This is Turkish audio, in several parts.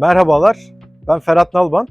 Merhabalar, ben Ferhat Nalbant.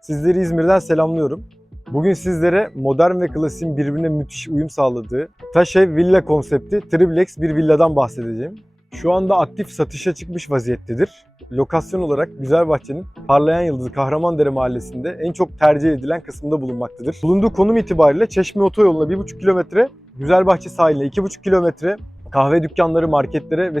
Sizleri İzmir'den selamlıyorum. Bugün sizlere modern ve klasiğin birbirine müthiş uyum sağladığı taş ev villa konsepti triplex bir villadan bahsedeceğim. Şu anda aktif satışa çıkmış vaziyettedir. Lokasyon olarak Güzelbahçe'nin Parlayan Yıldızı Kahramandere Mahallesi'nde en çok tercih edilen kısımda bulunmaktadır. Bulunduğu konum itibariyle Çeşme Otoyolu'na 1,5 kilometre, Güzelbahçe sahiline 2,5 kilometre, kahve dükkanları, marketlere ve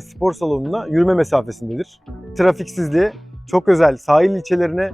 spor salonuna yürüme mesafesindedir. Trafiksizliğe, çok özel sahil ilçelerine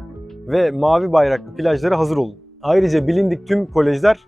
ve mavi bayraklı plajlara hazır olun. Ayrıca bilindik tüm kolejler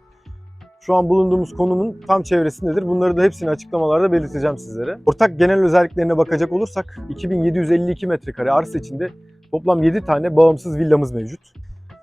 şu an bulunduğumuz konumun tam çevresindedir. Bunları da hepsini açıklamalarda belirteceğim sizlere. Ortak genel özelliklerine bakacak olursak 2752 metrekare arsa içinde toplam 7 tane bağımsız villamız mevcut.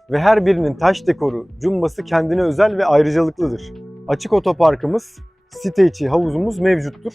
Ve her birinin taş dekoru, cumbası kendine özel ve ayrıcalıklıdır. Açık otoparkımız, site içi havuzumuz mevcuttur.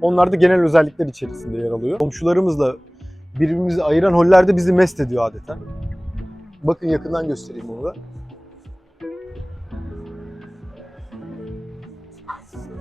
Onlar da genel özellikler içerisinde yer alıyor. Komşularımızla birbirimizi ayıran holler de bizi mest ediyor adeta. Bakın yakından göstereyim onu da.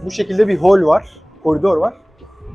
Bu şekilde bir hol var, koridor var.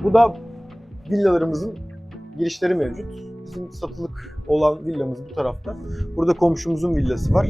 Bu da villalarımızın girişleri mevcut. Bizim satılık olan villamız bu tarafta. Burada komşumuzun villası var.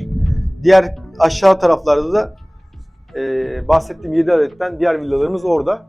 Diğer aşağı taraflarda da e, bahsettiğim 7 adetten diğer villalarımız orada.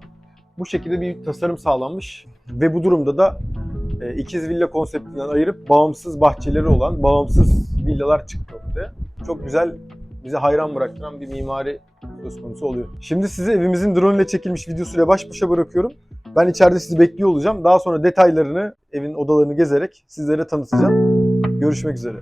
Bu şekilde bir tasarım sağlanmış ve bu durumda da e, ikiz villa konseptinden ayırıp bağımsız bahçeleri olan bağımsız villalar çıktı ortaya. Çok güzel, bize hayran bıraktıran bir mimari söz konusu oluyor. Şimdi sizi evimizin drone ile çekilmiş videosuyla baş başa bırakıyorum. Ben içeride sizi bekliyor olacağım. Daha sonra detaylarını, evin odalarını gezerek sizlere tanıtacağım. Görüşmek üzere.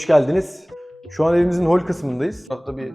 Hoş geldiniz. Şu an evimizin hol kısmındayız. Hatta bir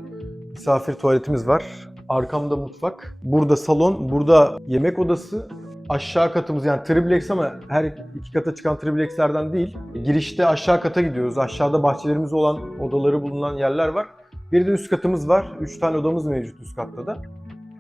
misafir tuvaletimiz var. Arkamda mutfak. Burada salon, burada yemek odası. Aşağı katımız yani triplex ama her iki kata çıkan triplexlerden değil. Girişte aşağı kata gidiyoruz. Aşağıda bahçelerimiz olan odaları bulunan yerler var. Bir de üst katımız var. Üç tane odamız mevcut üst katta da.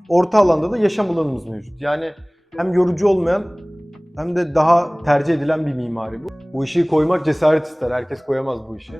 Orta alanda da yaşam alanımız mevcut. Yani hem yorucu olmayan hem de daha tercih edilen bir mimari bu. Bu işi koymak cesaret ister. Herkes koyamaz bu işi.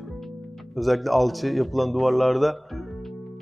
Özellikle alçı yapılan duvarlarda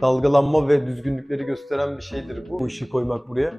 dalgalanma ve düzgünlükleri gösteren bir şeydir bu. Bu işi koymak buraya.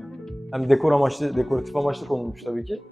Hem dekor amaçlı, dekoratif amaçlı konulmuş tabii ki.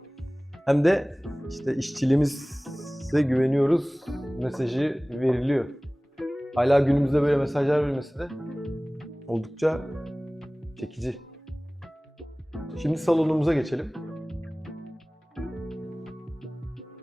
Hem de işte işçiliğimize güveniyoruz mesajı veriliyor. Hala günümüzde böyle mesajlar verilmesi de oldukça çekici. Şimdi salonumuza geçelim.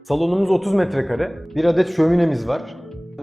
Salonumuz 30 metrekare. Bir adet şöminemiz var.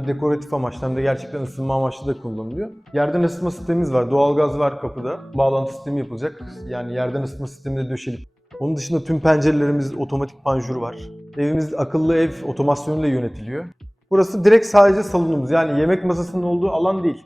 Dekoratif amaçlı hem de gerçekten ısınma amaçlı da kullanılıyor. Yerden ısıtma sistemimiz var. Doğalgaz var kapıda. Bağlantı sistemi yapılacak. Yani yerden ısıtma sistemi de döşelip. Onun dışında tüm pencerelerimiz otomatik panjur var. Evimiz akıllı ev otomasyonuyla yönetiliyor. Burası direkt sadece salonumuz. Yani yemek masasının olduğu alan değil.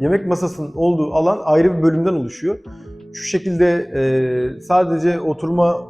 Yemek masasının olduğu alan ayrı bir bölümden oluşuyor. Şu şekilde sadece oturma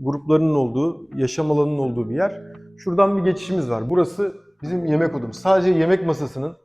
gruplarının olduğu, yaşam alanının olduğu bir yer. Şuradan bir geçişimiz var. Burası bizim yemek odamız. Sadece yemek masasının,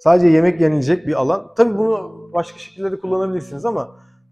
sadece yemek yenilecek bir alan. Tabii bunu başka şekillerde kullanabilirsiniz ama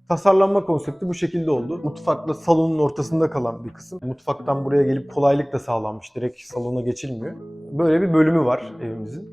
tasarlanma konsepti bu şekilde oldu. Mutfakla salonun ortasında kalan bir kısım. Mutfaktan buraya gelip kolaylık da sağlanmış. Direkt salona geçilmiyor. Böyle bir bölümü var evimizin.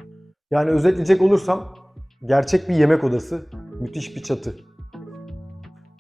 Yani özetleyecek olursam gerçek bir yemek odası, müthiş bir çatı.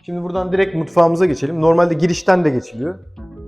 Şimdi buradan direkt mutfağımıza geçelim. Normalde girişten de geçiliyor.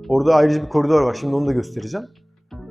Orada ayrıca bir koridor var. Şimdi onu da göstereceğim.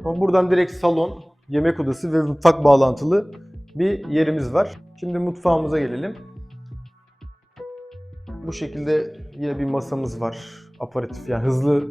Ama buradan direkt salon, yemek odası ve mutfak bağlantılı bir yerimiz var. Şimdi mutfağımıza gelelim. Bu şekilde yine bir masamız var. Aparatif yani hızlı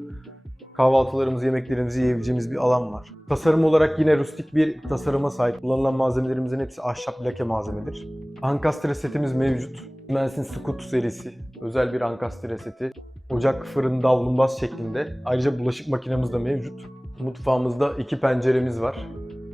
kahvaltılarımızı, yemeklerimizi yiyebileceğimiz bir alan var. Tasarım olarak yine rustik bir tasarıma sahip. Kullanılan malzemelerimizin hepsi ahşap lake malzemedir. Ankastre setimiz mevcut. Siemens'in Scoot serisi. Özel bir ankastre seti. Ocak, fırın, davlumbaz şeklinde. Ayrıca bulaşık makinemiz de mevcut. Mutfağımızda iki penceremiz var.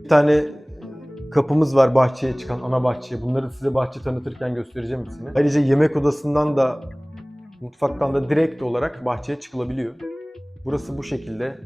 Bir tane kapımız var bahçeye çıkan, ana bahçeye. Bunları size bahçe tanıtırken göstereceğim hepsini. Ayrıca yemek odasından da, mutfaktan da direkt olarak bahçeye çıkılabiliyor. Burası bu şekilde.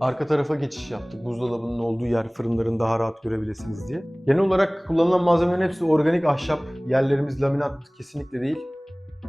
Arka tarafa geçiş yaptık. Buzdolabının olduğu yer, fırınların daha rahat görebilirsiniz diye. Genel olarak kullanılan malzemelerin hepsi organik ahşap. Yerlerimiz laminat kesinlikle değil.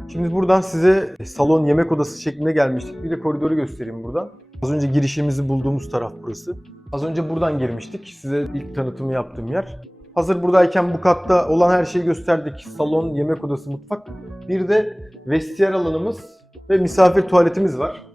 Şimdi buradan size salon yemek odası şeklinde gelmiştik. Bir de koridoru göstereyim buradan. Az önce girişimizi bulduğumuz taraf burası. Az önce buradan girmiştik. Size ilk tanıtımı yaptığım yer. Hazır buradayken bu katta olan her şeyi gösterdik. Salon, yemek odası, mutfak. Bir de vestiyer alanımız ve misafir tuvaletimiz var.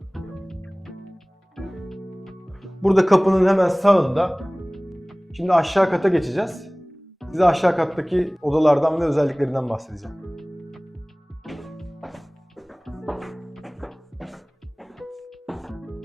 Burada kapının hemen sağında. Şimdi aşağı kata geçeceğiz. Size aşağı kattaki odalardan ve özelliklerinden bahsedeceğim.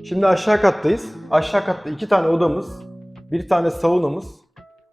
Şimdi aşağı kattayız. Aşağı katta iki tane odamız, bir tane saunamız.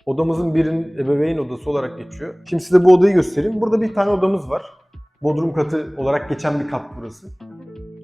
Odamızın birinin ebeveyn odası olarak geçiyor. Şimdi size bu odayı göstereyim. Burada bir tane odamız var. Bodrum katı olarak geçen bir kat burası.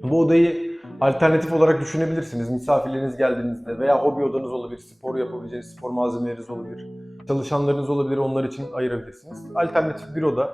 Bu odayı alternatif olarak düşünebilirsiniz. Misafirleriniz geldiğinizde veya hobi odanız olabilir, spor yapabileceğiniz spor malzemeleriniz olabilir. Çalışanlarınız olabilir, onlar için ayırabilirsiniz. Alternatif bir oda.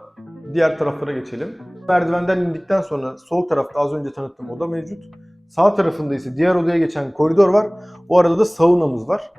Diğer taraflara geçelim. Merdivenden indikten sonra sol tarafta az önce tanıttığım oda mevcut. Sağ tarafında ise diğer odaya geçen koridor var. O arada da saunamız var.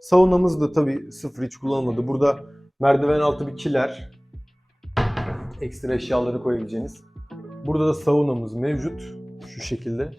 Saunamız da tabii sıfır hiç kullanılmadı. Burada merdiven altı bir kiler. Ekstra eşyaları koyabileceğiniz. Burada da saunamız mevcut. Şu şekilde.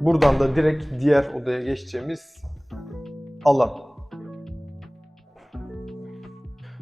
Buradan da direkt diğer odaya geçeceğimiz alan.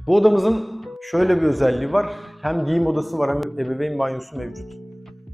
Bu odamızın şöyle bir özelliği var. Hem giyim odası var hem ebeveyn banyosu mevcut.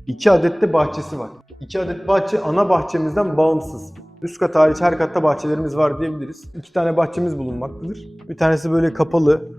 İki adet de bahçesi var. İki adet bahçe ana bahçemizden bağımsız. Üst kat hariç her katta bahçelerimiz var diyebiliriz. İki tane bahçemiz bulunmaktadır. Bir tanesi böyle kapalı,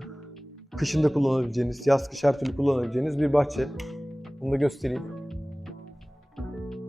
kışında kullanabileceğiniz, yaz kış her türlü kullanabileceğiniz bir bahçe. Bunu da göstereyim.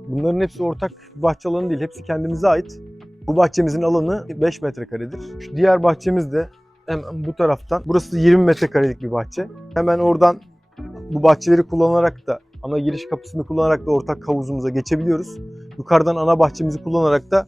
Bunların hepsi ortak bahçe alanı değil, hepsi kendimize ait. Bu bahçemizin alanı 5 metrekaredir. Şu diğer bahçemiz de hemen bu taraftan. Burası 20 metrekarelik bir bahçe. Hemen oradan bu bahçeleri kullanarak da ana giriş kapısını kullanarak da ortak havuzumuza geçebiliyoruz. Yukarıdan ana bahçemizi kullanarak da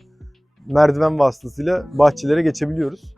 merdiven vasıtasıyla bahçelere geçebiliyoruz.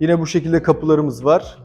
Yine bu şekilde kapılarımız var.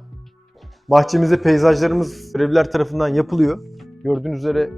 Bahçemizde peyzajlarımız görevliler tarafından yapılıyor. Gördüğünüz üzere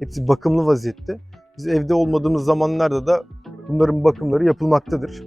hepsi bakımlı vaziyette. Biz evde olmadığımız zamanlarda da bunların bakımları yapılmaktadır.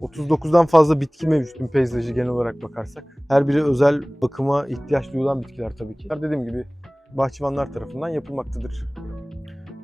39'dan fazla bitki mevcut peyzajı genel olarak bakarsak. Her biri özel bakıma ihtiyaç duyulan bitkiler tabii ki. Dediğim gibi bahçıvanlar tarafından yapılmaktadır.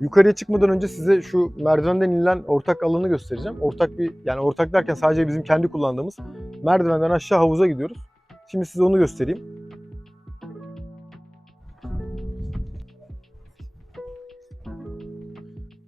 Yukarıya çıkmadan önce size şu merdivenden inilen ortak alanı göstereceğim. Ortak bir yani ortak derken sadece bizim kendi kullandığımız merdivenden aşağı havuza gidiyoruz. Şimdi size onu göstereyim.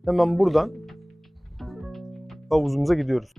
Hemen buradan havuzumuza gidiyoruz.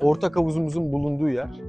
Ortak havuzumuzun bulunduğu yer.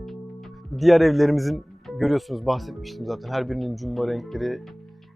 Diğer evlerimizin görüyorsunuz bahsetmiştim zaten. Her birinin cumba renkleri,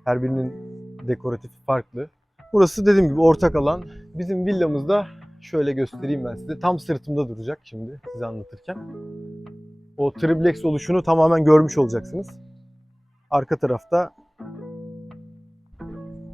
her birinin dekoratif farklı. Burası dediğim gibi ortak alan. Bizim villamızda şöyle göstereyim ben size. Tam sırtımda duracak şimdi size anlatırken. O triplex oluşunu tamamen görmüş olacaksınız. Arka tarafta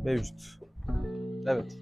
mevcut. Evet.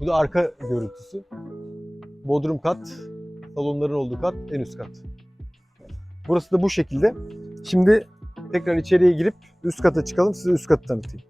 Bu da arka görüntüsü. Bodrum kat, salonların olduğu kat, en üst kat. Burası da bu şekilde. Şimdi tekrar içeriye girip üst kata çıkalım. Size üst katı tanıtayım.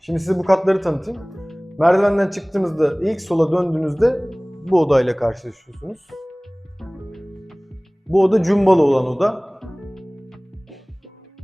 Şimdi size bu katları tanıtayım. Merdivenden çıktığınızda ilk sola döndüğünüzde bu odayla karşılaşıyorsunuz. Bu oda cumbalı olan oda.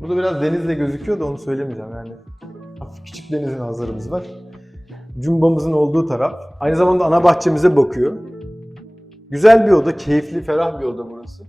Burada biraz denizle gözüküyor da onu söylemeyeceğim yani. Hafif küçük deniz manzaramız var. Cumbamızın olduğu taraf. Aynı zamanda ana bahçemize bakıyor. Güzel bir oda, keyifli, ferah bir oda burası.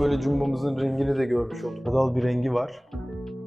Böyle cumbamızın rengini de görmüş olduk. Adal bir rengi var.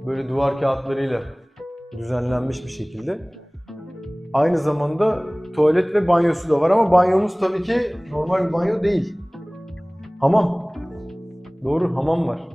Böyle duvar kağıtlarıyla düzenlenmiş bir şekilde. Aynı zamanda tuvalet ve banyosu da var ama banyomuz tabii ki normal bir banyo değil. Hamam. Doğru, hamam var.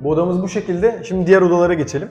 Bu odamız bu şekilde. Şimdi diğer odalara geçelim.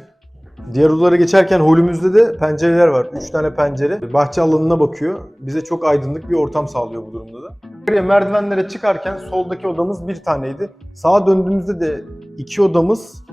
Diğer odalara geçerken holümüzde de pencereler var. 3 tane pencere. Bahçe alanına bakıyor. Bize çok aydınlık bir ortam sağlıyor bu durumda da. Buraya merdivenlere çıkarken soldaki odamız bir taneydi. Sağa döndüğümüzde de iki odamız,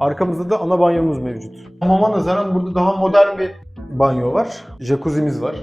arkamızda da ana banyomuz mevcut. Hamama nazaran burada daha modern bir banyo var. Jacuzzi'miz var.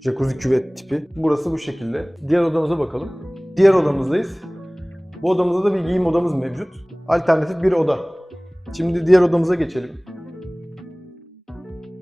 Jacuzzi küvet tipi. Burası bu şekilde. Diğer odamıza bakalım. Diğer odamızdayız. Bu odamızda da bir giyim odamız mevcut. Alternatif bir oda. Şimdi diğer odamıza geçelim.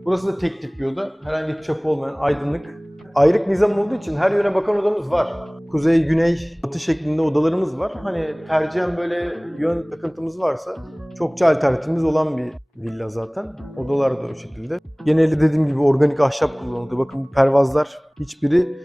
Burası da tek tip bir oda. Herhangi bir çapı olmayan aydınlık. Ayrık nizam olduğu için her yöne bakan odamız var. Kuzey, güney, batı şeklinde odalarımız var. Hani tercihen böyle yön takıntımız varsa çokça alternatifimiz olan bir villa zaten. Odalar da o şekilde. Genelde dediğim gibi organik ahşap kullanıldı. Bakın bu pervazlar hiçbiri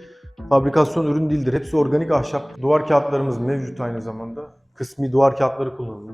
fabrikasyon ürün değildir. Hepsi organik ahşap. Duvar kağıtlarımız mevcut aynı zamanda. Kısmi duvar kağıtları kullanıldı.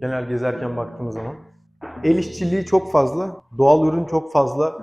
Genel gezerken baktığımız zaman. El işçiliği çok fazla, doğal ürün çok fazla,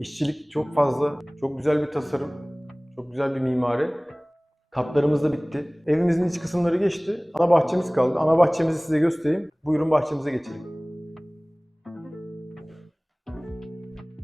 işçilik çok fazla, çok güzel bir tasarım, çok güzel bir mimari. Katlarımız da bitti. Evimizin iç kısımları geçti. Ana bahçemiz kaldı. Ana bahçemizi size göstereyim. Buyurun bahçemize geçelim.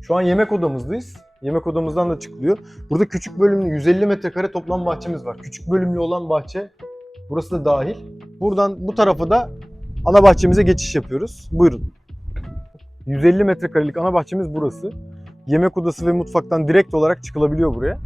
Şu an yemek odamızdayız. Yemek odamızdan da çıkılıyor. Burada küçük bölümlü 150 metrekare toplam bahçemiz var. Küçük bölümlü olan bahçe burası da dahil. Buradan bu tarafa da ana bahçemize geçiş yapıyoruz. Buyurun. 150 metrekarelik ana bahçemiz burası. Yemek odası ve mutfaktan direkt olarak çıkılabiliyor buraya.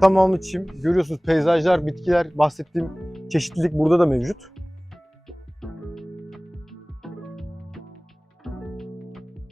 Tamamı çim. Görüyorsunuz peyzajlar, bitkiler, bahsettiğim çeşitlilik burada da mevcut.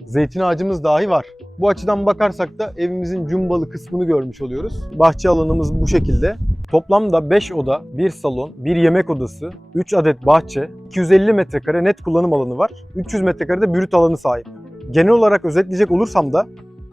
Zeytin ağacımız dahi var. Bu açıdan bakarsak da evimizin cumbalı kısmını görmüş oluyoruz. Bahçe alanımız bu şekilde. Toplamda 5 oda, 1 salon, 1 yemek odası, 3 adet bahçe, 250 metrekare net kullanım alanı var. 300 metrekare de brüt alanı sahip. Genel olarak özetleyecek olursam da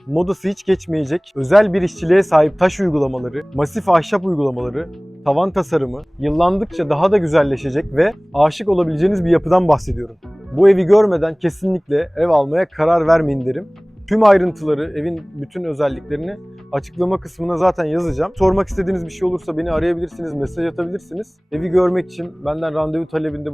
modası hiç geçmeyecek, özel bir işçiliğe sahip taş uygulamaları, masif ahşap uygulamaları, tavan tasarımı, yıllandıkça daha da güzelleşecek ve aşık olabileceğiniz bir yapıdan bahsediyorum. Bu evi görmeden kesinlikle ev almaya karar vermeyin derim. Tüm ayrıntıları, evin bütün özelliklerini açıklama kısmına zaten yazacağım. Sormak istediğiniz bir şey olursa beni arayabilirsiniz, mesaj atabilirsiniz. Evi görmek için benden randevu talebinde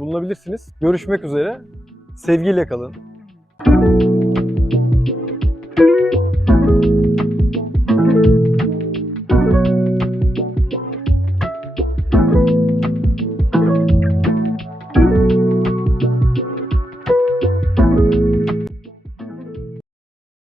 bulunabilirsiniz. Görüşmek üzere. Sevgiyle kalın.